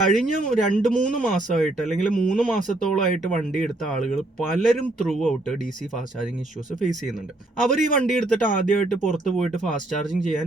കഴിഞ്ഞ രണ്ട് മൂന്ന് മാസമായിട്ട് അല്ലെങ്കിൽ മൂന്ന് മാസത്തോളമായിട്ട് വണ്ടി എടുത്ത ആളുകൾ പലരും throughout D C fast charging issues face ചെയ്യുന്നുണ്ട്. അവർ ഈ വണ്ടി എടുത്തിട്ട് ആദ്യമായിട്ട് പുറത്ത് പോയിട്ട് ഫാസ്റ്റ് ചാർജിങ് ചെയ്യാൻ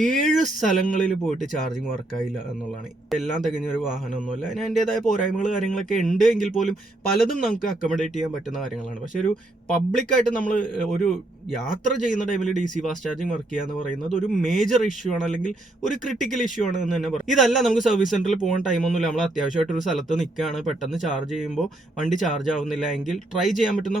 ഏഴ് സ്ഥലങ്ങളിൽ പോയിട്ട് ചാർജിങ് വർക്കായില്ല എന്നുള്ളതാണ്. എല്ലാം തികഞ്ഞ ഒരു വാഹനമൊന്നുമല്ല. അതിന് അതിന്റെതായ പോരായ്മകൾ കാര്യങ്ങളൊക്കെ ഉണ്ട് എങ്കിൽ പോലും പലതും നമുക്ക് അക്കോമഡേറ്റ് ചെയ്യാൻ പറ്റുന്ന കാര്യങ്ങളാണ്. പക്ഷെ ഒരു പബ്ലിക്കായിട്ട് നമ്മൾ ഒരു യാത്ര ചെയ്യുന്ന ടൈമിൽ D C fast charging work ചെയ്യുക എന്ന് പറയുന്നത് ഒരു മേജർ ഇഷ്യൂ ആണ് അല്ലെങ്കിൽ ഒരു ക്രിട്ടിക്കൽ ഇഷ്യൂ ആണ് എന്ന് തന്നെ പറയും. ഇതല്ല നമുക്ക് സർവീസ് സെന്ററിൽ പോകാൻ ടൈമൊന്നുമില്ല നമ്മൾ അത്യാവശ്യമായിട്ട് ഒരു സ്ഥലത്ത് നിൽക്കുകയാണ് പെട്ടെന്ന് ചാർജ് ചെയ്യുമ്പോൾ വണ്ടി ചാർജ് ആവുന്നില്ല. എങ്കിൽ ട്രൈ ചെയ്യാൻ പറ്റുന്ന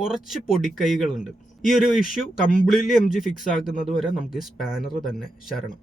കുറച്ച് പൊടിക്കൈകളുണ്ട്. ഈ ഒരു issue completely M G fix ആക്കുന്നത് വരെ നമുക്ക് സ്പാനർ തന്നെ ശരണം.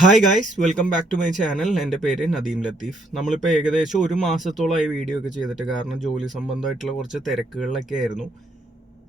Hi guys welcome back to my channel എന്റെ പേര് നദീം ലത്തീഫ്. നമ്മളിപ്പോൾ ഏകദേശം ഒരു മാസത്തോളമായി വീഡിയോ ഒക്കെ ചെയ്തിട്ട് കാരണം ജോലി സംബന്ധമായിട്ടുള്ള കുറച്ച് തിരക്കുകളിലൊക്കെ ആയിരുന്നു.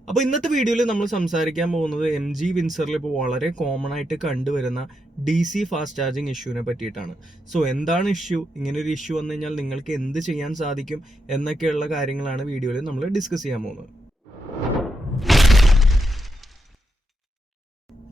അപ്പോൾ ഇന്നത്തെ വീഡിയോയിൽ നമ്മൾ സംസാരിക്കാൻ പോകുന്നത് എം ജി വിൻസറിൽ ഇപ്പോൾ വളരെ കോമൺ ആയിട്ട് കണ്ടുവരുന്ന ഡി സി ഫാസ്റ്റ് ചാർജിങ് ഇഷ്യൂവിനെ പറ്റിയിട്ടാണ്. സോ എന്താണ് ഇഷ്യൂ ഇങ്ങനെ ഒരു ഇഷ്യൂ വന്നു കഴിഞ്ഞാൽ നിങ്ങൾക്ക് എന്ത് ചെയ്യാൻ സാധിക്കും എന്നൊക്കെയുള്ള കാര്യങ്ങളാണ് വീഡിയോയിൽ നമ്മൾ ഡിസ്കസ് ചെയ്യാൻ പോകുന്നത്.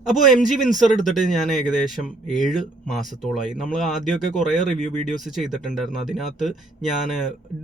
അപ്പോൾ എം ജി വിൻസർ എടുത്തിട്ട് ഞാൻ ഏകദേശം ഏഴ് മാസത്തോളമായി നമ്മൾ ആദ്യമൊക്കെ കുറേ റിവ്യൂ വീഡിയോസ് ചെയ്തിട്ടുണ്ടായിരുന്നു. അതിനകത്ത് ഞാൻ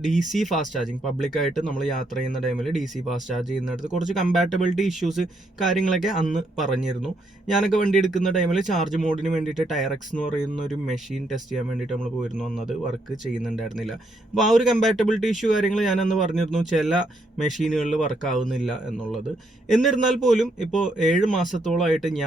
ഡി സി ഫാസ്റ്റ് ചാർജിങ് പബ്ലിക്കായിട്ട് നമ്മൾ യാത്ര ചെയ്യുന്ന ടൈമിൽ ഡി സി ഫാസ്റ്റ് ചാർജ് ചെയ്യുന്നിടത്ത് കുറച്ച് കമ്പാറ്റബിലിറ്റി ഇഷ്യൂസ് കാര്യങ്ങളൊക്കെ അന്ന് പറഞ്ഞിരുന്നു. ഞാനൊക്കെ വണ്ടി എടുക്കുന്ന ടൈമിൽ ചാർജ് മോഡിന് വേണ്ടിയിട്ട് ടയറക്സ് എന്ന് പറയുന്ന ഒരു മെഷീൻ ടെസ്റ്റ് ചെയ്യാൻ വേണ്ടിയിട്ട് നമ്മൾ പോയിരുന്നു. അന്നത് വർക്ക് ചെയ്യുന്നുണ്ടായിരുന്നില്ല. അപ്പോൾ ആ ഒരു കമ്പാറ്റബിലിറ്റി ഇഷ്യൂ കാര്യങ്ങൾ ഞാനന്ന് പറഞ്ഞിരുന്നു. ചില മെഷീനുകളിൽ വർക്ക് ആവുന്നില്ല എന്നുള്ളത്. എന്നിരുന്നാൽ പോലും ഇപ്പോൾ ഏഴ് മാസത്തോളമായിട്ട് ഞാൻ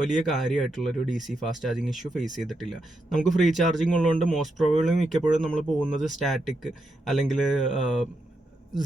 വലിയ കാര്യമായിട്ടുള്ളൊരു D C fast charging issue face ചെയ്തിട്ടില്ല. നമുക്ക് ഫ്രീ ചാർജിങ് ഉള്ളതുകൊണ്ട് മോസ്റ്റ് പ്രോബബ്ലി മിക്കപ്പോഴും നമ്മൾ പോകുന്നത് സ്റ്റാറ്റിക് അല്ലെങ്കിൽ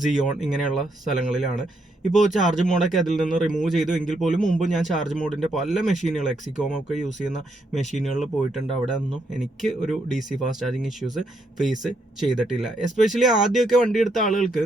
സിയോൺ ഇങ്ങനെയുള്ള സ്ഥലങ്ങളിലാണ്. ഇപ്പോൾ ചാർജ് മോഡൊക്കെ അതിൽ നിന്ന് റിമൂവ് ചെയ്തു എങ്കിൽ പോലും മുമ്പ് ഞാൻ ചാർജ് മോഡിന്റെ പല മെഷീനുകൾ എക്സിക്കോം ഒക്കെ യൂസ് ചെയ്യുന്ന മെഷീനുകളിൽ പോയിട്ടുണ്ട്. അവിടെ ഒന്നും എനിക്ക് ഒരു D C fast charging issues face ചെയ്തിട്ടില്ല. എസ്പെഷ്യലി ആദ്യമൊക്കെ വണ്ടി എടുത്ത ആളുകൾക്ക്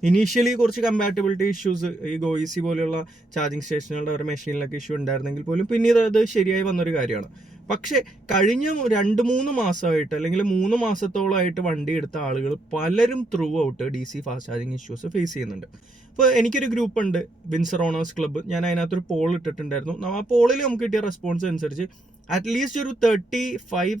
ഇനീഷ്യലി കുറച്ച് കമ്പാറ്റബിലിറ്റി ഇഷ്യൂസ് ഈ ഗോയിസി പോലെയുള്ള ചാർജിങ് സ്റ്റേഷനുകളുടെ ഒരു മെഷീനിലൊക്കെ ഇഷ്യൂ ഉണ്ടായിരുന്നെങ്കിൽ പോലും പിന്നീട് അത് ശരിയായി വന്നൊരു കാര്യമാണ്. പക്ഷേ കഴിഞ്ഞ രണ്ട് മൂന്ന് മാസമായിട്ട് അല്ലെങ്കിൽ മൂന്ന് മാസത്തോളമായിട്ട് വണ്ടി എടുത്ത ആളുകൾ പലരും throughout D C fast charging issues face ചെയ്യുന്നുണ്ട്. ഇപ്പോൾ എനിക്കൊരു ഗ്രൂപ്പ് ഉണ്ട് വിൻസർ ഓണേഴ്സ് ക്ലബ്ബ് ഞാൻ അതിനകത്തൊരു പോൾ ഇട്ടിട്ടുണ്ടായിരുന്നു. ആ പോളിൽ നമുക്ക് കിട്ടിയ റെസ്പോൺസ് അനുസരിച്ച് അറ്റ്ലീസ്റ്റ് ഒരു thirty five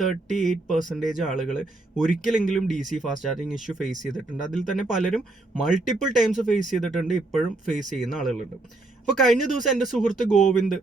thirty eight percentage ആളുകൾ ഒരിക്കലെങ്കിലും D C fast charging issue face ചെയ്തിട്ടുണ്ട്. അതിൽ തന്നെ പലരും മൾട്ടിപ്പിൾ ടൈംസ് ഫേസ് ചെയ്തിട്ടുണ്ട്. ഇപ്പോഴും ഫേസ് ചെയ്യുന്ന ആളുകളുണ്ട്. അപ്പോൾ കഴിഞ്ഞ ദിവസം എന്റെ സുഹൃത്ത് ഗോവിന്ദ്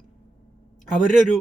അവരുടെ ഒരു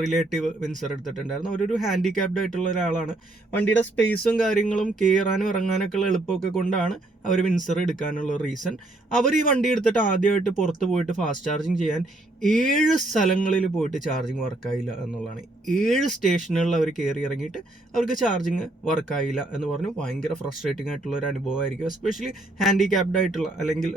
റിലേറ്റീവ് വിൻസർ എടുത്തിട്ടുണ്ടായിരുന്നു. അവരൊരു ഹാൻഡിക്യാപ്ഡ് ആയിട്ടുള്ള ഒരാളാണ്. വണ്ടിയുടെ സ്പേസും കാര്യങ്ങളും കയറാനും ഇറങ്ങാനൊക്കെ ഉള്ള എളുപ്പമൊക്കെ കൊണ്ടാണ് അവർ വിൻസർ എടുക്കാനുള്ള റീസൺ. അവർ ഈ വണ്ടി എടുത്തിട്ട് ആദ്യമായിട്ട് പുറത്ത് പോയിട്ട് ഫാസ്റ്റ് ചാർജിങ് ചെയ്യാൻ ഏഴ് സ്ഥലങ്ങളിൽ പോയിട്ട് ചാർജിങ് വർക്കായില്ല എന്നുള്ളതാണ്. ഏഴ് സ്റ്റേഷനുകളിൽ അവർ കയറി ഇറങ്ങിയിട്ട് അവർക്ക് ചാർജിങ് വർക്കായില്ല എന്ന് പറഞ്ഞു ഭയങ്കര ഫ്രസ്ട്രേറ്റിംഗ് ആയിട്ടുള്ള ഒരു അനുഭവമായിരിക്കും. എസ്പെഷ്യലി ഹാൻഡിക്യാപ്ഡ് ആയിട്ടുള്ള അല്ലെങ്കിൽ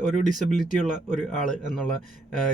ഒരു ഡിസബിലിറ്റി ഉള്ള ഒരു ആൾ എന്നുള്ള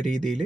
രീതിയിൽ.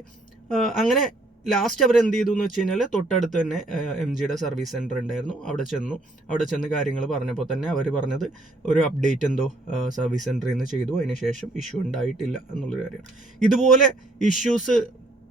അങ്ങനെ ലാസ്റ്റ് അവർ എന്ത് ചെയ്തു എന്ന് വെച്ച് കഴിഞ്ഞാൽ തൊട്ടടുത്ത് തന്നെ എം ജിയുടെ സർവീസ് സെന്റർ ഉണ്ടായിരുന്നു. അവിടെ ചെന്നു. അവിടെ ചെന്ന് കാര്യങ്ങൾ പറഞ്ഞപ്പോൾ തന്നെ അവർ പറഞ്ഞത് ഒരു അപ്ഡേറ്റ് എന്തോ സർവീസ് സെന്ററിൽ നിന്ന് ചെയ്തു. അതിന് ശേഷം ഇഷ്യൂ ഉണ്ടായിട്ടില്ല എന്നുള്ളൊരു കാര്യമാണ്. ഇതുപോലെ ഇഷ്യൂസ്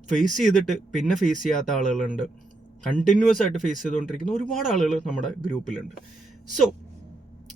ഫേസ് ചെയ്തിട്ട് പിന്നെ ഫേസ് ചെയ്യാത്ത ആളുകളുണ്ട്. കണ്ടിന്യൂസ് ആയിട്ട് ഫേസ് ചെയ്തുകൊണ്ടിരിക്കുന്ന ഒരുപാട് ആളുകൾ നമ്മുടെ ഗ്രൂപ്പിലുണ്ട്. സോ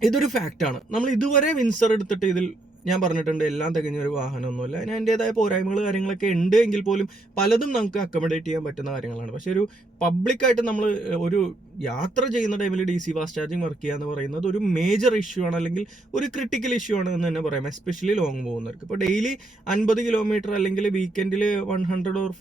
ഇതൊരു ഫാക്റ്റാണ്. നമ്മൾ ഇതുവരെ വിൻസർ എടുത്തിട്ട് ഇതിൽ ഞാൻ പറഞ്ഞിട്ടുണ്ട് എല്ലാം തികഞ്ഞ ഒരു വാഹനമൊന്നുമില്ല. അതിന് അതിന്റെതായ പോരായ്മകൾ കാര്യങ്ങളൊക്കെ ഉണ്ട് എങ്കിൽ പോലും പലതും നമുക്ക് അക്കോമഡേറ്റ് ചെയ്യാൻ പറ്റുന്ന കാര്യങ്ങളാണ്. പക്ഷെ ഒരു പബ്ലിക്കായിട്ട് നമ്മൾ ഒരു യാത്ര ചെയ്യുന്ന ടൈമിൽ D C fast charging work ചെയ്യുക എന്ന് പറയുന്നത് ഒരു മേജർ ഇഷ്യൂ ആണ് അല്ലെങ്കിൽ ഒരു ക്രിട്ടിക്കൽ ഇഷ്യൂ ആണ് എന്ന് തന്നെ പറയാം എസ്പെഷ്യലി ലോങ് പോകുന്നവർക്ക്. ഇപ്പോൾ ഡെയിലി അൻപത് കിലോമീറ്റർ അല്ലെങ്കിൽ വീക്കെൻഡിൽ one hundred or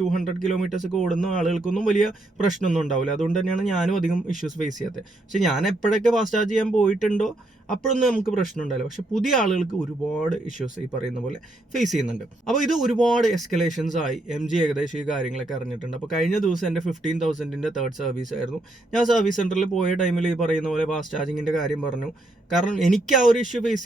two hundred kilometres ഒക്കെ ഓടുന്ന ആളുകൾക്കൊന്നും വലിയ പ്രശ്നമൊന്നും ഉണ്ടാവില്ല. അതുകൊണ്ട് തന്നെയാണ് ഞാനും അധികം ഇഷ്യൂസ് ഫേസ് ചെയ്യാത്തത് പക്ഷെ ഞാൻ എപ്പോഴൊക്കെ ഫാസ്റ്റ് ചാർജ് ചെയ്യാൻ പോയിട്ടുണ്ടോ അപ്പോഴൊന്നും നമുക്ക് പ്രശ്നം ഉണ്ടാവില്ല. പക്ഷെ പുതിയ ആളുകൾക്ക് ഒരുപാട് ഇഷ്യൂസ് ഈ പറയുന്ന പോലെ ഫേസ് ചെയ്യുന്നുണ്ട്. അപ്പോൾ ഇത് ഒരുപാട് എസ്കലേഷൻസ് ആയി. എം ജി ഏകദേശം ഈ കാര്യങ്ങളൊക്കെ അറിഞ്ഞിട്ടുണ്ട്. അപ്പോൾ കഴിഞ്ഞ ദിവസം എന്റെ ഫിഫ്റ്റീൻ തൗസൻഡിന്റെ തേർഡ് സർവീസ് ആയിരുന്നു. ഞാൻ സർവീസ് സെന്ററിൽ പോയ ടൈമിൽ ഈ പറയുന്ന പോലെ ഫാസ്റ്റ് ചാർജിങ്ങിന്റെ കാര്യം പറഞ്ഞു. കാരണം എനിക്ക് ആ ഒരു ഇഷ്യൂ ഫേസ്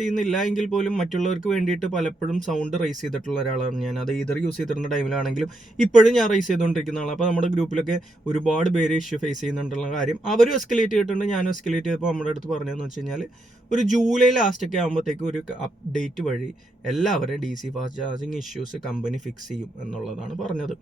ചെയ്യുന്നില്ല എങ്കിൽ പോലും മറ്റുള്ളവർക്ക് വേണ്ടിയിട്ട് പലപ്പോഴും സൗണ്ട് റേസ് ചെയ്തിട്ടുള്ള ഒരാളാണ് ഞാൻ. അത് ഈതർ യൂസ് ചെയ്തിരുന്ന ടൈമിലാണെങ്കിലും ഇപ്പോഴും ഞാൻ റേസ് ചെയ്തുകൊണ്ടിരിക്കുന്ന ആളാണ് അപ്പോൾ നമ്മുടെ ഗ്രൂപ്പിലൊക്കെ ഒരുപാട് പേര് ഇഷ്യൂ ഫേസ് ചെയ്യുന്നുണ്ടുള്ള കാര്യം അവരും എസ്കലേറ്റ് ചെയ്തിട്ടുണ്ട് ഞാനും എസ്കലേറ്റ് ചെയ്തപ്പോൾ നമ്മുടെ അടുത്ത് പറഞ്ഞതെന്ന് വെച്ച് കഴിഞ്ഞാൽ ഒരു ജൂലൈ ലാസ്റ്റ് ഒക്കെ ആകുമ്പോഴത്തേക്ക് ഒരു അപ്ഡേറ്റ് വഴി എല്ലാവരെയും D C fast charging issues company fix ചെയ്യും എന്നുള്ളതാണ് പറഞ്ഞത്.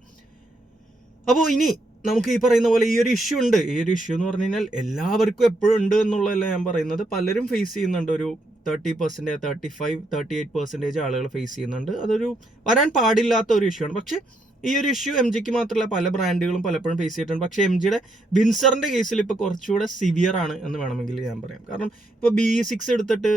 അപ്പോൾ ഇനി നമുക്ക് ഈ പറയുന്ന പോലെ ഈ ഒരു ഇഷ്യൂ ഉണ്ട്. ഈ ഒരു ഇഷ്യൂ എന്ന് പറഞ്ഞു കഴിഞ്ഞാൽ എല്ലാവർക്കും എപ്പോഴും ഉണ്ട് എന്നുള്ളതല്ല ഞാൻ പറയുന്നത്. പലരും ഫേസ് ചെയ്യുന്നുണ്ട്. ഒരു thirty percentage thirty five thirty eight percentage ആളുകൾ ഫേസ് ചെയ്യുന്നുണ്ട്. അതൊരു വരാൻ പാടില്ലാത്ത ഒരു ഇഷ്യൂ ആണ്. പക്ഷേ ഈ ഒരു ഇഷ്യൂ എം ജിക്ക് മാത്രമല്ല പല ബ്രാൻഡുകളും പലപ്പോഴും ഫേസ് ചെയ്തിട്ടുണ്ട്. പക്ഷേ എം ജിയുടെ വിൻസറിന്റെ കേസിൽ ഇപ്പോൾ കുറച്ചുകൂടെ സിവിയർ ആണ് എന്ന് വേണമെങ്കിൽ ഞാൻ പറയാം. കാരണം ഇപ്പോൾ ബി സിക്സ് എടുത്തിട്ട്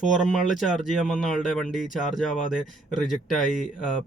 ഫോറമ്മാളിൽ ചാർജ് ചെയ്യാൻ വന്ന ആളുടെ വണ്ടി ചാർജ് ആവാതെ റിജക്റ്റ് ആയി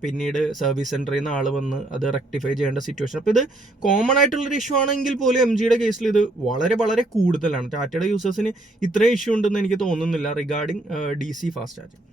പിന്നീട് സർവീസ് സെന്ററിൽ നിന്ന് ആൾ വന്ന് അത് റെക്ടിഫൈ ചെയ്യേണ്ട സിറ്റുവേഷൻ അപ്പോൾ ഇത് കോമൺ ആയിട്ടുള്ളൊരു ഇഷ്യൂ ആണെങ്കിൽ പോലും എം ജിയുടെ കേസിൽ ഇത് വളരെ വളരെ കൂടുതലാണ്. ടാറ്റയുടെ യൂസേഴ്സിന് ഇത്രയും ഇഷ്യൂ ഉണ്ടെന്ന് എനിക്ക് തോന്നുന്നില്ല regarding D C fast charging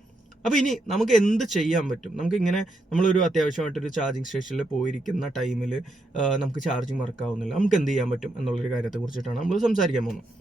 അപ്പോൾ ഇനി നമുക്ക് എന്ത് ചെയ്യാൻ പറ്റും? നമുക്ക് ഇങ്ങനെ നമ്മളൊരു അത്യാവശ്യമായിട്ടൊരു ചാർജിങ് സ്റ്റേഷനിൽ പോയിരിക്കുന്ന ടൈമിൽ നമുക്ക് ചാർജിങ് വർക്ക് ആവുന്നില്ല. നമുക്ക് എന്ത് ചെയ്യാൻ പറ്റും? എന്നുള്ളൊരു കാര്യത്തെ കുറിച്ചിട്ടാണ് നമ്മൾ സംസാരിക്കാൻ പോകുന്നത്.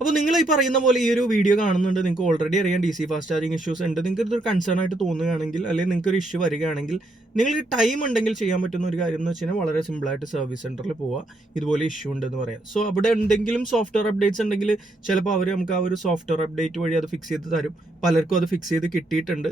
അപ്പോൾ നിങ്ങൾ ഈ പറയുന്ന പോലെ ഈ ഒരു വീഡിയോ കാണുന്നുണ്ട്. നിങ്ങൾക്ക് ഓൾറെഡി അറിയാം D C fast charging issues ഉണ്ട്. നിങ്ങൾക്ക് ഇതൊരു കൺസേൺ ആയിട്ട് തോന്നുകയാണെങ്കിൽ അല്ലെങ്കിൽ നിങ്ങൾക്ക് ഒരു ഇഷ്യൂ വരികയാണെങ്കിൽ നിങ്ങൾക്ക് ടൈം ഉണ്ടെങ്കിൽ ചെയ്യാൻ പറ്റുന്ന ഒരു കാര്യം എന്ന് വെച്ച് കഴിഞ്ഞാൽ വളരെ സിമ്പിളായിട്ട് സർവീസ് സെന്ററിൽ പോവുക ഇതുപോലെ ഇഷ്യൂ ഉണ്ടെന്ന് പറയാം. സോ അവിടെ എന്തെങ്കിലും സോഫ്റ്റ്വെയർ അപ്ഡേറ്റ്സ് ഉണ്ടെങ്കിൽ ചിലപ്പോൾ അവർ നമുക്ക് ആ ഒരു സോഫ്റ്റ്വെയർ അപ്ഡേറ്റ് വഴി അത് ഫിക്സ് ചെയ്ത് തരും. പലർക്കും അത് ഫിക്സ് ചെയ്ത് കിട്ടിയിട്ടുണ്ട്.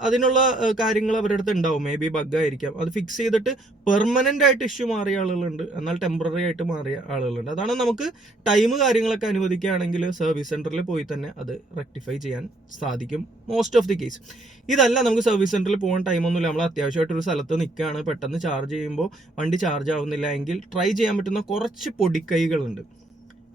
അതിനുള്ള കാര്യങ്ങൾ അവരുടെ അടുത്ത് ഉണ്ടാവും. മേ ബി ബഗ് ആയിരിക്കാം. അത് ഫിക്സ് ചെയ്തിട്ട് പെർമനന്റ് ആയിട്ട് ഇഷ്യൂ മാറിയ ആളുകളുണ്ട്. എന്നാൽ ടെമ്പററി ആയിട്ട് മാറിയ ആളുകളുണ്ട്. അതാണ് നമുക്ക് ടൈം കാര്യങ്ങളൊക്കെ അനുവദിക്കുകയാണെങ്കിൽ സർവീസ് സെന്ററിൽ പോയി തന്നെ അത് റെക്ടിഫൈ ചെയ്യാൻ സാധിക്കും മോസ്റ്റ് ഓഫ് ദി കേസ് ഇതല്ല നമുക്ക് സർവീസ് സെന്ററിൽ പോകാൻ ടൈമൊന്നുമില്ല നമ്മൾ അത്യാവശ്യമായിട്ട് ഒരു സ്ഥലത്ത് നിൽക്കുകയാണ്. പെട്ടെന്ന് ചാർജ് ചെയ്യുമ്പോൾ വണ്ടി ചാർജ് ആവുന്നില്ല എങ്കിൽ ട്രൈ ചെയ്യാൻ പറ്റുന്ന കുറച്ച് പൊടിക്കൈകളുണ്ട്.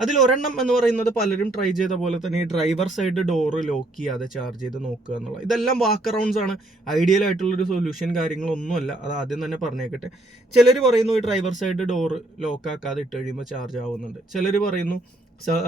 അതിൽ ഒരെണ്ണം എന്ന് പറയുന്നത് പലരും ട്രൈ ചെയ്ത പോലെ തന്നെ ഈ ഡ്രൈവർ സൈഡ് ഡോറ് ലോക്ക് ചെയ്യാതെ ചാർജ് ചെയ്ത് നോക്കുക എന്നുള്ളത്. ഇതെല്ലാം വാക്ക് അറൗണ്ട്സ് ആണ്. ഐഡിയൽ ആയിട്ടുള്ളൊരു സൊല്യൂഷൻ കാര്യങ്ങളൊന്നുമല്ല. അത് ആദ്യം തന്നെ പറഞ്ഞേക്കട്ടെ. ചിലർ പറയുന്നു ഈ ഡ്രൈവർ സൈഡ് ഡോറ് ലോക്ക് ആക്കാതെ ഇട്ട് കഴിയുമ്പോൾ ചാർജ് ആവുന്നുണ്ട്. ചിലർ പറയുന്നു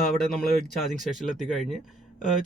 അവിടെ നമ്മൾ ചാർജിങ് സ്റ്റേഷനിൽ എത്തിക്കഴിഞ്ഞ്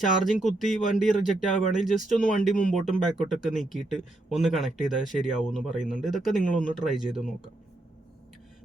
ചാർജിങ് കുത്തി വണ്ടി റിജക്റ്റ് ആവുകയാണെങ്കിൽ ജസ്റ്റ് ഒന്ന് വണ്ടി മുമ്പോട്ടും ബാക്കോട്ടൊക്കെ നീക്കിയിട്ട് ഒന്ന് കണക്ട് ചെയ്താൽ ശരിയാവും എന്ന് പറയുന്നുണ്ട്. ഇതൊക്കെ നിങ്ങളൊന്ന് ട്രൈ ചെയ്ത് നോക്കാം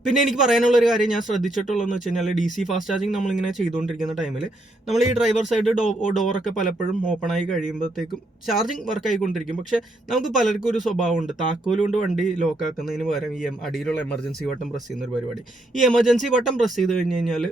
പിന്നെ എനിക്ക് പറയാനുള്ള ഒരു കാര്യം ഞാൻ ശ്രദ്ധിച്ചിട്ടുള്ളതെന്ന് വെച്ച് കഴിഞ്ഞാൽ ഡി സി ഫാസ്റ്റ് ചാർജിങ് നമ്മളിങ്ങനെ ചെയ്തുകൊണ്ടിരിക്കുന്ന ടൈമിൽ നമ്മൾ ഈ ഡ്രൈവർ സൈഡ് ഡോ ഡോറൊക്കെ പലപ്പോഴും ഓപ്പൺ ആയി കഴിയുമ്പോഴത്തേക്കും ചാർജിങ് വർക്ക് ആയിക്കൊണ്ടിരിക്കും. പക്ഷെ നമുക്ക് പലർക്കും ഒരു സ്വഭാവമുണ്ട്. താക്കോൽ കൊണ്ട് വണ്ടി ലോക്ക് ആക്കുന്നതിന് പകരം ഈ അടിയിലുള്ള എമർജൻസി ബട്ടൺ പ്രസ് ചെയ്യുന്ന ഒരു പരിപാടി. ഈ എമർജൻസി ബട്ടൺ പ്രസ് ചെയ്ത് കഴിഞ്ഞ് കഴിഞ്ഞാൽ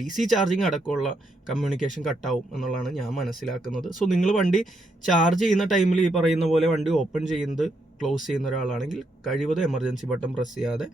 ഡി സി ചാർജിങ് അടക്കമുള്ള കമ്മ്യൂണിക്കേഷൻ കട്ടാവും എന്നുള്ളതാണ് ഞാൻ മനസ്സിലാക്കുന്നത്. സോ നിങ്ങൾ വണ്ടി ചാർജ് ചെയ്യുന്ന ടൈമിൽ ഈ പറയുന്ന പോലെ വണ്ടി ഓപ്പൺ ചെയ്യുന്നത് ക്ലോസ് ചെയ്യുന്ന ഒരാളാണെങ്കിൽ കഴിവതും എമർജൻസി ബട്ടൺ പ്രസ് ചെയ്യാതെ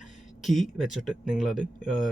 കീ വെച്ചിട്ട് നിങ്ങളത്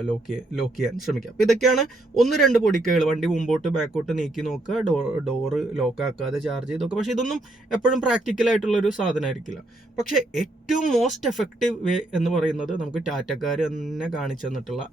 ലോക്ക് ലോക്ക് ചെയ്യാൻ ശ്രമിക്കുക അപ്പോൾ ഇതൊക്കെയാണ് ഒന്ന് രണ്ട് പൊടിക്കകൾ വണ്ടി മുമ്പോട്ട് ബാക്കോട്ട് നീക്കി നോക്കുക ഡോ ഡോറ് ലോക്ക് ആക്കാതെ ചാർജ് ചെയ്ത് നോക്കുക. പക്ഷേ ഇതൊന്നും എപ്പോഴും പ്രാക്ടിക്കലായിട്ടുള്ളൊരു സാധനമായിരിക്കില്ല. പക്ഷേ ഏറ്റവും മോസ്റ്റ് എഫക്റ്റീവ് വേ എന്ന് പറയുന്നത് നമുക്ക് ടാറ്റക്കാർ തന്നെ കാണിച്ചു തന്നിട്ടുള്ള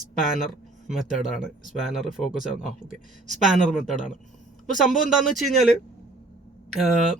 സ്പാനർ മെത്തേഡാണ്. സ്പാനർ ഫോക്കസ് ആ ഓക്കെ സ്പാനർ മെത്തേഡാണ്. അപ്പോൾ സംഭവം എന്താണെന്ന് വെച്ച് കഴിഞ്ഞാൽ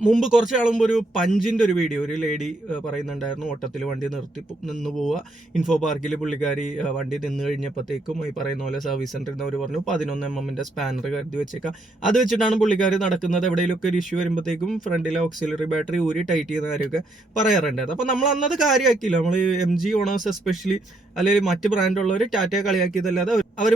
മുമ്പ് കുറച്ച് നാൾ മുമ്പ് ഒരു പഞ്ചിന്റെ ഒരു വീഡിയോ ഒരു ലേഡി പറയുന്നുണ്ടായിരുന്നു ഓട്ടത്തിൽ വണ്ടി നിർത്തി നിന്ന് പോവുക. ഇൻഫോ പാർക്കിൽ പുള്ളിക്കാരി വണ്ടി നിന്ന് കഴിഞ്ഞപ്പോഴത്തേക്കും ഈ പറയുന്ന പോലെ സർവീസ് സെന്ററിൽ നിന്ന് അവർ പറഞ്ഞു പതിനൊന്ന് എം എമ്മിന്റെ സ്പാനർ കരുതി വെച്ചേക്കാം. അത് വെച്ചിട്ടാണ് പുള്ളിക്കാരി നടക്കുന്നത്. എവിടെയെങ്കിലുമൊക്കെ ഒരു ഇഷ്യൂ വരുമ്പോഴത്തേക്കും ഫ്രണ്ടിലെ ഓക്സിലറി ബാറ്ററി ഊരി ടൈറ്റ് ചെയ്യുന്ന കാര്യമൊക്കെ പറയാറുണ്ടായിരുന്നു. അപ്പോൾ നമ്മൾ അന്നത് കാര്യമാക്കിയില്ല. നമ്മൾ എം ജി ഓണേഴ്സ് എസ്പെഷ്യലി അല്ലെങ്കിൽ മറ്റ് ബ്രാൻഡുള്ളവർ ടാറ്റയെ കളിയാക്കിയതല്ലാതെ അവർ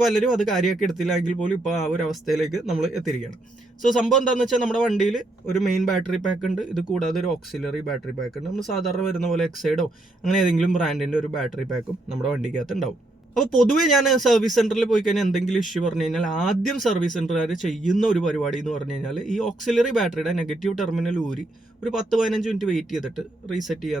പലരും അത് കാര്യമാക്കി എടുത്തില്ല എങ്കിൽ പോലും ഇപ്പോൾ ആ ഒരു അവസ്ഥയിലേക്ക് നമ്മൾ എത്തിയിരിക്കുകയാണ്. സോ സംഭവം എന്താണെന്ന് വെച്ചാൽ നമ്മുടെ വണ്ടിയിൽ ഒരു മെയിൻ ബാറ്ററി പാക്ക് ഉണ്ട്. ഇത് കൂടാതെ ഒരു ഓക്സിലറി ബാറ്ററി പാക്ക് ഉണ്ട്. നമ്മൾ സാധാരണ വരുന്ന പോലെ എക്സൈഡോ അങ്ങനെ ഏതെങ്കിലും ബ്രാൻഡിന്റെ ഒരു ബാറ്ററി പാക്കും നമ്മുടെ വണ്ടിക്കകത്ത് ഉണ്ടാവും. അപ്പോൾ പൊതുവെ ഞാൻ സർവീസ് സെന്ററിൽ പോയി കഴിഞ്ഞാൽ എന്തെങ്കിലും ഇഷ്യൂ പറഞ്ഞു കഴിഞ്ഞാൽ ആദ്യം സർവീസ് സെന്ററുകാർ ചെയ്യുന്ന ഒരു പരിപാടി എന്ന് പറഞ്ഞു കഴിഞ്ഞാൽ ഈ ഓക്സിലറി ബാറ്ററിയുടെ നെഗറ്റീവ് ടെർമിനൽ ഊരി ഒരു പത്ത് പതിനഞ്ച് മിനിറ്റ് വെയിറ്റ് ചെയ്തിട്ട് റീസെറ്റ് ചെയ്യുക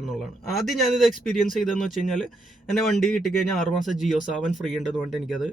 എന്നുള്ളതാണ്. ആദ്യം ഞാനിത് എക്സ്പീരിയൻസ് ചെയ്തതെന്ന് വെച്ച് കഴിഞ്ഞാൽ എന്നെ വണ്ടി കിട്ടിക്കഴിഞ്ഞാൽ ആറ് മാസം ജിയോ സാവൻ ഫ്രീ ഉണ്ടതുകൊണ്ട് എനിക്കത്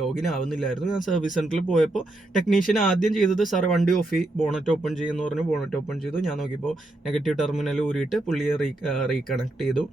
ലോഗിൻ ആവുന്നില്ലായിരുന്നു. ഞാൻ സർവീസ് സെന്ററിൽ പോയപ്പോൾ ടെക്നീഷ്യൻ ആദ്യം ചെയ്തത് സാർ വണ്ടി ഓഫ് ചെയ്ത് ബോണറ്റ് ഓപ്പൺ ചെയ്യുമെന്ന് പറഞ്ഞു. ബോണറ്റ് ഓപ്പൺ ചെയ്തു. ഞാൻ നോക്കിയപ്പോൾ നെഗറ്റീവ് ടെർമിനൽ ഊരിയിട്ട് പുള്ളിയെ റീ റീകണക്ട് ചെയ്തു.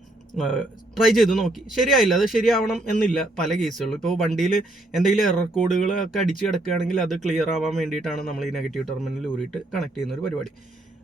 ട്രൈ ചെയ്ത് നോക്കി. ശരിയായില്ല. അത് ശരിയാവണം എന്നില്ല പല കേസുകളിലും ഇപ്പോൾ വണ്ടിയിൽ എന്തെങ്കിലും എറർ കോഡുകൾ ഒക്കെ അടിച്ച് കിടക്കുകയാണെങ്കിൽ അത് ക്ലിയർ ആവാൻ വേണ്ടിയിട്ടാണ് നമ്മൾ ഈ നെഗറ്റീവ് ടെർമിനൽ ഊരിയിട്ട് കണക്ട് ചെയ്യുന്ന ഒരു പരിപാടി.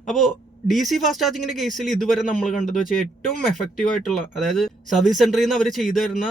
അപ്പോൾ ഡി സി ഫാസ്റ്റ് ചാർജിങ്ങിന്റെ കേസിൽ ഇതുവരെ നമ്മൾ കണ്ടത് വെച്ച് ഏറ്റവും എഫക്റ്റീവ് ആയിട്ടുള്ള അതായത് സർവീസ് സെന്ററിൽ നിന്ന് അവർ ചെയ്തു തരുന്ന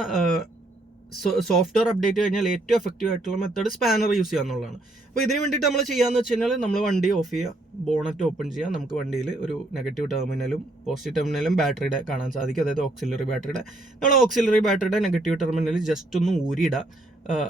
സോഫ്റ്റ്വെയർ അപ്ഡേറ്റ് കഴിഞ്ഞാൽ ഏറ്റവും എഫക്റ്റീവ് ആയിട്ടുള്ള മെത്തേഡ് സ്പാനർ യൂസ് ചെയ്യുക എന്നുള്ളതാണ്. അപ്പോൾ ഇതിന് വേണ്ടിയിട്ട് നമ്മൾ ചെയ്യാന്ന് വെച്ച് കഴിഞ്ഞാൽ നമ്മൾ വണ്ടി ഓഫ് ചെയ്യുക ബോണറ്റ് ഓപ്പൺ ചെയ്യുക നമുക്ക് വണ്ടിയിൽ ഒരു നെഗറ്റീവ് ടെർമിനലും പോസിറ്റീവ് ടെർമിനലും ബാറ്ററിയുടെ കാണാൻ സാധിക്കും. അതായത് ഓക്സിലറി ബാറ്ററിയുടെ നമ്മൾ ഓക്സിലറി ബാറ്ററിയുടെ നെഗറ്റീവ് ടെർമിനൽ ജസ്റ്റ് ഒന്ന് ഊരിയിടുക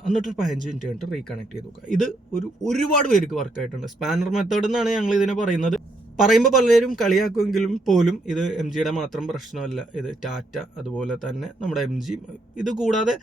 എന്നിട്ടൊരു പതിനഞ്ച് മിനിറ്റ് കഴിഞ്ഞിട്ട് റീകണക്ട് ചെയ്ത് നോക്കുക. ഇത് ഒരു ഒരുപാട് പേർക്ക് വർക്ക് ആയിട്ടുണ്ട്. സ്പാനർ മെത്തേഡ് എന്നാണ് ഞങ്ങൾ ഇതിനെ പറയുന്നത്. പറയുമ്പോൾ പലരും കളിയാക്കുമെങ്കിലും പോലും ഇത് എം ജിയുടെ മാത്രം പ്രശ്നമല്ല. ഇത് ടാറ്റ അതുപോലെ തന്നെ നമ്മുടെ എം ജി ഇത് കൂടാതെ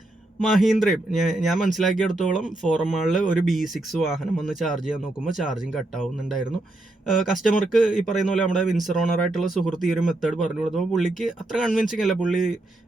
മഹീന്ദ്രയും. ഞാൻ- മനസ്സിലാക്കിയെടുത്തോളം ഫോറമാളിൽ ഒരു ബി സിക്സ് വാഹനം ഒന്ന് ചാർജ് ചെയ്യാൻ നോക്കുമ്പോൾ ചാർജിങ് കട്ടാവുന്നുണ്ടായിരുന്നു കസ്റ്റമർക്ക് ഈ പറയുന്ന പോലെ നമ്മുടെ വിൻസർ ഓണറായിട്ടുള്ള സുഹൃത്ത് ഈ ഒരു മെത്തേഡ് പറഞ്ഞു കൊടുത്തപ്പോൾ പുള്ളിക്ക് അത്ര കൺവിൻസിങ് അല്ല. പുള്ളി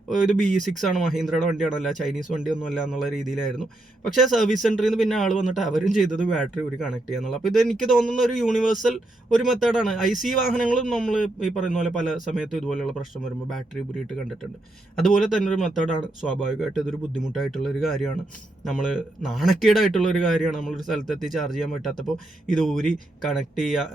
ഒരു ബി സിക്സ് ആണ് മഹീന്ദ്രയുടെ വണ്ടിയാണല്ല ചൈനീസ് വണ്ടിയൊന്നും അല്ല എന്നുള്ള രീതിയിലായിരുന്നു. പക്ഷേ സർവീസ് സെന്ററിൽ നിന്ന് പിന്നെ ആൾ വന്നിട്ട് അവരും ചെയ്തത് ബാറ്ററി ഒരു കണക്ട് ചെയ്യാന്നുള്ളത് അപ്പോൾ ഇത് എനിക്ക് തോന്നുന്ന ഒരു യൂണിവേഴ്സൽ ഒരു മെത്തേഡാണ് ഐ സി വാഹനങ്ങളും നമ്മൾ ഈ പറയുന്ന പോലെ പല സമയത്തും ഇതുപോലെയുള്ള പ്രശ്നം വരുമ്പോൾ ബാറ്ററി പുരിയിട്ട് കണ്ടിട്ടുണ്ട്. അതുപോലെ തന്നെ ഒരു മെത്തേഡാണ് സ്വാഭാവികമായിട്ട് ഇതൊരു ബുദ്ധിമുട്ടായിട്ടുള്ള ഒരു കാര്യമാണ്. നമ്മൾ നാണക്കേടായിട്ടുള്ള ഒരു കാര്യമാണ്. നമ്മളൊരു സ്ഥലത്തെത്തി ചാർജ് ചെയ്യാൻ പറ്റാത്തപ്പോൾ ഇത് ഊരി കണക്ട് ചെയ്യുക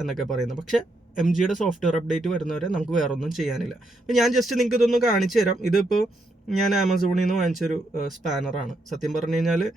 എന്നൊക്കെ പറയുന്നത്. പക്ഷെ എം ജിയുടെ സോഫ്റ്റ്വെയർ അപ്ഡേറ്റ് വരുന്നവരെ നമുക്ക് വേറൊന്നും ചെയ്യാനില്ല. അപ്പോൾ ഞാൻ ജസ്റ്റ് നിങ്ങൾക്ക് ഇതൊന്ന് കാണിച്ചു തരാം. ഇതിപ്പോൾ ഞാൻ ആമസോണിൽ നിന്ന് വാങ്ങിച്ചൊരു സ്പാനറാണ് സത്യം പറഞ്ഞു കഴിഞ്ഞാൽ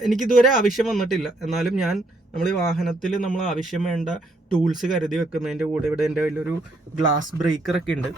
എനിക്കിതുവരെ ആവശ്യം വന്നിട്ടില്ല. എന്നാലും ഞാൻ നമ്മൾ ഈ വാഹനത്തിൽ നമ്മൾ ആവശ്യം വേണ്ട ടൂൾസ് കരുതി വെക്കുന്നതിന്റെ കൂടെ ഇവിടെ എന്റെ കയ്യിലൊരു ഗ്ലാസ് ബ്രേക്കറൊക്കെ ഉണ്ട്.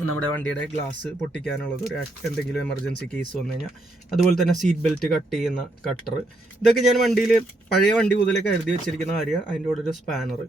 നമ്മുടെ വണ്ടിയുടെ ഗ്ലാസ് പൊട്ടിക്കാനുള്ളത് ഒരു എന്തെങ്കിലും എമർജൻസി കേസ് വന്നു കഴിഞ്ഞാൽ അതുപോലെ തന്നെ സീറ്റ് ബെൽറ്റ് കട്ട് ചെയ്യുന്ന കട്ടർ ഇതൊക്കെ ഞാൻ വണ്ടിയിൽ പഴയ വണ്ടി മുതലേ കരുതി വെച്ചിരിക്കുന്ന കാര്യം. അതിന്റെ കൂടെ ഒരു സ്പാനർ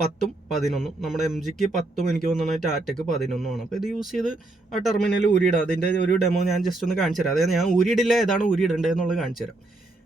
പത്തും പതിനൊന്നും. നമ്മുടെ എം ജിക്ക് പത്തും എനിക്ക് തോന്നുന്നത് ടാറ്റയ്ക്ക് പതിനൊന്നുമാണ് അപ്പോൾ ഇത് യൂസ് ചെയ്ത് ആ ടെർമിനൽ ഊരിയിടുക അതിന്റെ ഒരു ഡെമോ ഞാൻ ജസ്റ്റ് ഒന്ന് കാണിച്ചു തരാം. അതായത് ഞാൻ ഊരിയിടില്ല ഏതാണ് ഊരിയിടേണ്ടത് എന്നുള്ളത് കാണിച്ചു തരാം.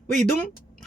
അപ്പോൾ ഇതും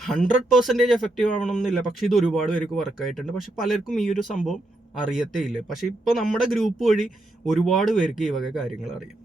ഹൺഡ്രഡ് പെർസെന്റേജ് എഫക്റ്റീവ് ആവണമെന്നില്ല പക്ഷേ ഇത് ഒരുപാട് പേർക്ക് വർക്കായിട്ടുണ്ട് പക്ഷെ പലർക്കും ഈ ഒരു സംഭവം അറിയത്തേ ഇല്ല പക്ഷേ ഇപ്പോൾ നമ്മുടെ ഗ്രൂപ്പ് വഴി ഒരുപാട് പേർക്ക് ഈ വക കാര്യങ്ങൾ അറിയാം.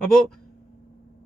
അപ്പോൾ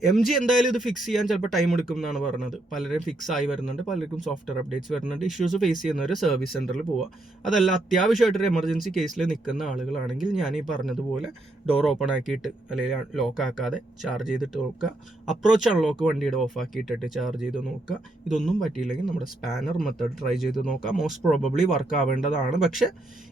എം ജി എന്തായാലും ഇത് ഫിക്സ് ചെയ്യാൻ ചിലപ്പോൾ ടൈം എടുക്കും എന്നാണ് പറഞ്ഞത്. പലരും ഫിക്സ് ആയി വരുന്നുണ്ട് പലർക്കും സോഫ്റ്റ്വെയർ അപ്ഡേറ്റ്സ് വരുന്നുണ്ട് ഇഷ്യൂസ് ഫേസ് ചെയ്യുന്നവർ സർവീസ് സെന്ററിൽ പോവുക അതല്ല അത്യാവശ്യമായിട്ടൊരു എമർജൻസി കേസിൽ നിൽക്കുന്ന ആളുകളാണെങ്കിൽ ഞാൻ ഈ പറഞ്ഞതുപോലെ ഡോർ ഓപ്പൺ ആക്കിയിട്ട് അല്ലെങ്കിൽ ലോക്ക് ആക്കാതെ ചാർജ് ചെയ്തിട്ട് നോക്കുക. അപ്രോച്ച് അൺലോക്ക് വണ്ടിയുടെ ഓഫ് ആക്കിയിട്ടിട്ട് ചാർജ് ചെയ്ത് നോക്കുക. ഇതൊന്നും പറ്റിയില്ലെങ്കിൽ നമ്മുടെ സ്പാനർ മെത്തേഡ് ട്രൈ ചെയ്ത് നോക്കുക. മോസ്റ്റ് പ്രോബബ്ലി വർക്ക് ആവേണ്ടതാണ്. പക്ഷേ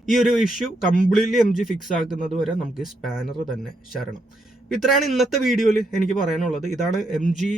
ഈ ഒരു issue completely M G fix ആക്കുന്നത് വരെ നമുക്ക് സ്പാനർ തന്നെ ശരണം. ഇത്രയാണ് ഇന്നത്തെ വീഡിയോയിൽ എനിക്ക് പറയാനുള്ളത്. ഇതാണ് എം ജി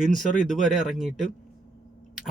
വിൻസർ ഇതുവരെ ഇറങ്ങിയിട്ട്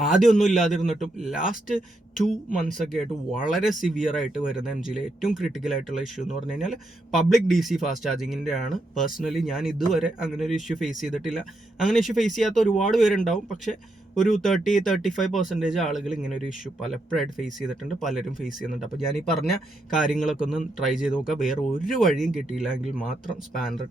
ആദ്യമൊന്നും ഇല്ലാതിരുന്നിട്ടും ലാസ്റ്റ് ടു മന്ത്സ് ഒക്കെ ആയിട്ട് വളരെ സിവിയർ ആയിട്ട് വരുന്ന എം ജിയിലെ ഏറ്റവും ക്രിട്ടിക്കൽ ആയിട്ടുള്ള ഇഷ്യൂ എന്ന് പറഞ്ഞു കഴിഞ്ഞാൽ പബ്ലിക് ഡി സി ഫാസ്റ്റ് ചാർജിങ്ങിന്റെ ആണ്. പേഴ്സണലി ഞാൻ ഇതുവരെ അങ്ങനെ ഒരു ഇഷ്യൂ ഫേസ് ചെയ്തിട്ടില്ല. അങ്ങനെ ഇഷ്യൂ ഫേസ് ചെയ്യാത്ത ഒരുപാട് പേരുണ്ടാവും. പക്ഷേ ഒരു തേർട്ടി തേർട്ടി ഫൈവ് പെർസെന്റേജ് ആളുകൾ ഇങ്ങനെ ഒരു ഇഷ്യൂ പലപ്പോഴായിട്ട് ഫേസ് ചെയ്തിട്ടുണ്ട് പലരും ഫേസ് ചെയ്യുന്നുണ്ട്. അപ്പോൾ ഞാൻ ഈ പറഞ്ഞ കാര്യങ്ങളൊക്കെ ഒന്ന് ട്രൈ ചെയ്ത് നോക്കുക. വേറെ ഒരു വഴിയും കിട്ടിയില്ലെങ്കിൽ മാത്രം സ്പാനർ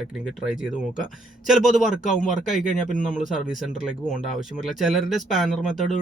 ടെക്നിക്ക് ട്രൈ ചെയ്ത് നോക്കുക. ചിലപ്പോൾ അത് വർക്കാവും വർക്കായി കഴിഞ്ഞാൽ പിന്നെ നമ്മൾ സർവീസ് സെന്ററിലേക്ക് പോകേണ്ട ആവശ്യമില്ല ചിലരുടെ സ്പാനർ മെത്തേഡ്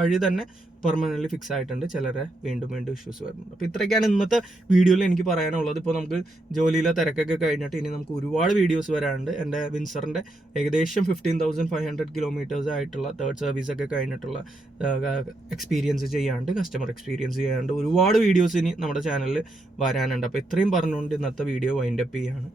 വഴി തന്നെ പെർമനന്റ്ലി ഫിക്സ് ആയിട്ടുണ്ട്. ചിലരെ വീണ്ടും വീണ്ടും ഇഷ്യൂസ് വരുന്നുണ്ട്. അപ്പോൾ ഇത്രയൊക്കെയാണ് ഇന്നത്തെ വീഡിയോയിൽ എനിക്ക് പറയാനുള്ളത്. ഇപ്പോൾ നമുക്ക് ജോലിയിലെ തിരക്കൊക്കെ കഴിഞ്ഞിട്ട് ഇനി നമുക്ക് ഒരുപാട് വീഡിയോസ് വരാനുണ്ട്. എന്റെ വിൻസറിന്റെ ഏകദേശം fifteen thousand five hundred kilometres ആയിട്ടുള്ള തേർഡ് സർവീസ് ഒക്കെ കഴിഞ്ഞിട്ടുള്ള എക്സ്പീരിയൻസ് ചെയ്യാണ്ട് കസ്റ്റമർ എക്സ്പീരിയൻസ് ചെയ്യാണ്ട് ഒരുപാട് വീഡിയോസ് ഇനി നമ്മുടെ ചാനലിൽ വരാനുണ്ട്. അപ്പോൾ ഇത്രയും പറഞ്ഞുകൊണ്ട് ഇന്നത്തെ വീഡിയോ വൈൻഡപ്പ് ചെയ്യാണ്.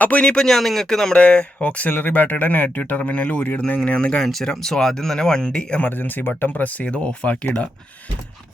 അപ്പോൾ ഇനിയിപ്പോൾ ഞാൻ നിങ്ങൾക്ക് നമ്മുടെ ഓക്സിലറി ബാറ്ററിയുടെ നെഗറ്റീവ് ടെർമിനൽ ഊരിയിടുന്നത് എങ്ങനെയാണെന്ന് കാണിച്ചു തരാം. സോ ആദ്യം തന്നെ വണ്ടി എമർജൻസി ബട്ടൺ പ്രസ് ചെയ്ത് ഓഫാക്കി ഇടുക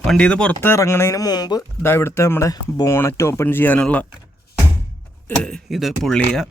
വണ്ടി ഇത് പുറത്ത് ഇറങ്ങുന്നതിന് മുമ്പ് ഇതാ ഇവിടുത്തെ നമ്മുടെ ബോണറ്റ് ഓപ്പൺ ചെയ്യാനുള്ള ഇത് പുള്ളി ചെയ്യുക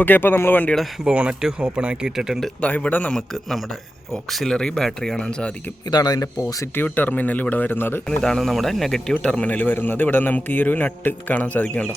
ഓക്കെ അപ്പോൾ നമ്മൾ വണ്ടിയുടെ ബോണറ്റ് ഓപ്പൺ ആക്കി ഇട്ടിട്ടുണ്ട്. ഇതാ ഇവിടെ നമുക്ക് നമ്മുടെ ഓക്സിലറി ബാറ്ററി കാണാൻ സാധിക്കും. ഇതാണ് അതിന്റെ പോസിറ്റീവ് ടെർമിനൽ ഇവിടെ വരുന്നത്. ഇതാണ് നമ്മുടെ നെഗറ്റീവ് ടെർമിനൽ വരുന്നത്. ഇവിടെ നമുക്ക് ഈ ഒരു നട്ട് കാണാൻ സാധിക്കുന്നുണ്ടോ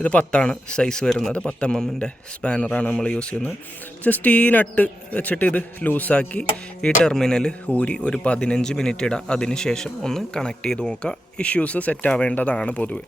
ഇത് പത്താണ് സൈസ് വരുന്നത്. പത്ത് എം എമ്മിന്റെ സ്പാനറാണ് നമ്മൾ യൂസ് ചെയ്യുന്നത്. ജസ്റ്റ് ഈ നട്ട് വെച്ചിട്ട് ഇത് ലൂസാക്കി ഈ ടെർമിനൽ ഊരി ഒരു പതിനഞ്ച് മിനിറ്റ് ഇടാം. അതിന് ശേഷം ഒന്ന് കണക്ട് ചെയ്ത് നോക്കുക ഇഷ്യൂസ് സെറ്റ് ആവേണ്ടതാണ് പൊതുവെ.